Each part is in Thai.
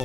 Oh,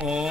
oh.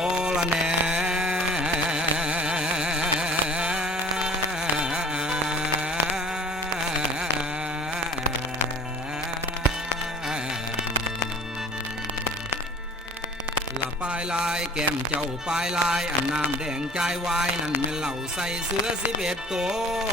ละปลายลายแก้มเจ้าปลายลายอันน้ำแดงใจวายนั่นแม่นเหล่าใส่เสื้อสิบเอ็ดโตว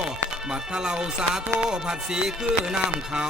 บัดทะเล่าสาโทผัดสีคือน้ำเขา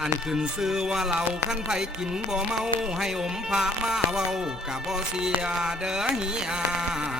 อันขึ้นซื้อว่าเราขั้นไผกินบ่เมาให้อมพามาเว้ากะบ่เสียเด้อฮีอา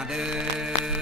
เด้อ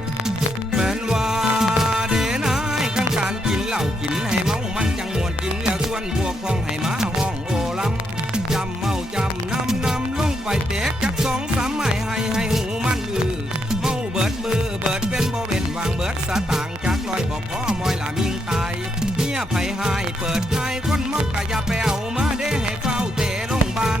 กินให้เมามันจังมวนกินแล้วชวนพวกพ้องให้มาห้องโอลำจำเมาจำนำนำลงไปเตกจักสองสามไม้ให้ให้หูมันอือเมาเบิดมือเบิดเป็นบ่เว้นวางเบิดสตางค์จากลอยบ่พอมอยละมิงตายเมียไผหายเปิดทายคนเมากะยาไปเอามาเด้ให้เฝ้าเตะโรงบาล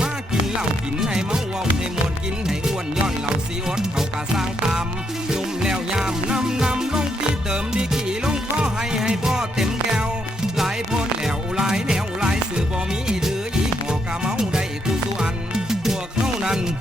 มากินเหล้ากินให้เมาเว้าให้มวนกินให้อ้วนย้อนเหล้าสีอดเขากะสร้างตามยุ่มแล้วยามนำนำลงที่เติมดีขี่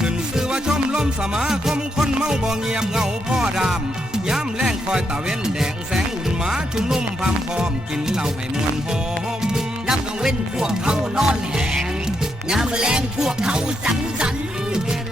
ขึ้นซื้อว่าชมลมสมาคมคนเมาบ่เงียบเงาพ่อดามย้ำแรงคอยตะเว้นแดงแสงอุ่นหมาชุมนุ่มพามพร้อมกินเหล้าให้มวนหอมนับกังเว้นพวกเขานอนแหงยามมื้อแรงพวกเขาสังสรรค์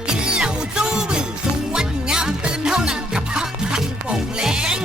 กินเหล้าสู้บึ้งสู้วันยามตื่นเท่านั้นกับพระขันโป่งแหลง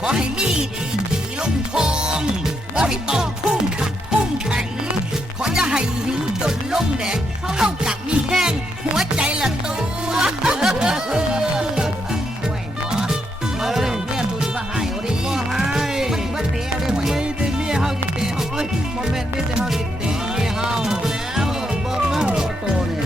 ขอให้มีดีขี่ลงทองบ่ให้ต้องพุ่งขัดพุ่งแข็ง ขออย่าให้หิวจนลงแดงเท่ากับมีแห้ง หัวใจละตัวโอ้ยหมอเอ้ยเมียตูสิว่าหายเอาดิบ่ให้มันสิว่าเตะเอาได้หวยไม่ได้เมียเฮาสิเตะเฮาเอ้ยบ่แม่นมีแต่เฮาสิเตะเมียเฮาแล้วเบิ่งเนาะโตนี่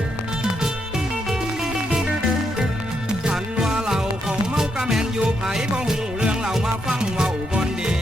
ฉันว่าเราของเมากะแมนอยู่ไผบ่หูเรื่องเรามาฟังเว้าบอนดี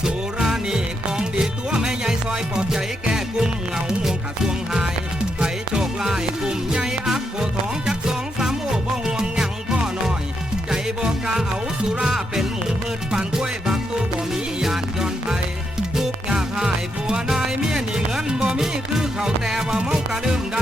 สุรานี่ของดีตัวแม่ใหญ่ซอยปลอบใจแก้กุม เหงาห่วงขาดสวงหายไผโชคลายกลุ่มใหญ่อักโพท้องจักสองสามโอ้บ่ห่วงหยังพ่อหน่อย ใจบ่กล้าเอาสุราเป็นหมูพืชปานกล้วยบักตัวบ่มีญาติย้อนไผทุกยากหายผัวนายเมียนี่เงินบ่มีคือเขาแต่ว่าเมากะลืมใด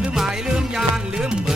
ลืมหมายลืมยานลืมเบิด